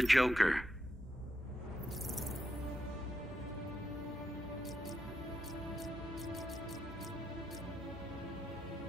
The Joker.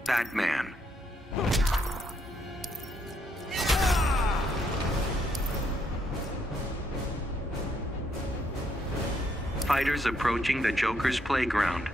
Batman. Fighters approaching the Joker's playground.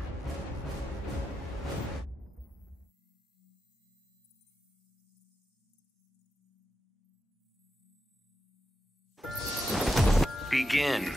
Begin.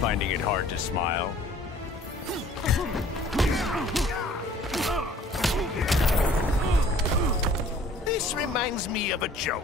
Finding it hard to smile? This reminds me of a joke.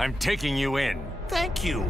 I'm taking you in. Thank you.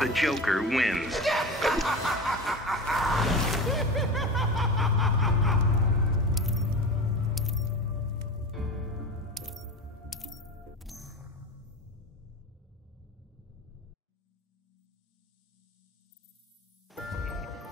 The Joker wins.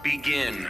Begin.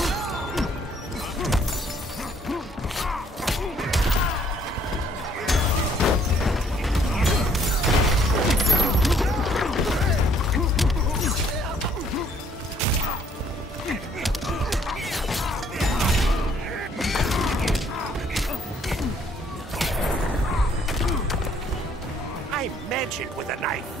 A knife.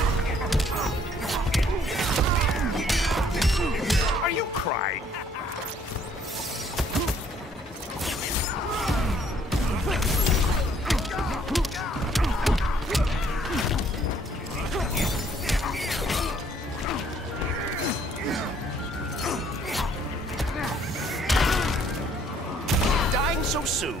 So soon?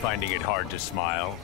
Finding it hard to smile?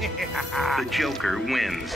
The Joker wins.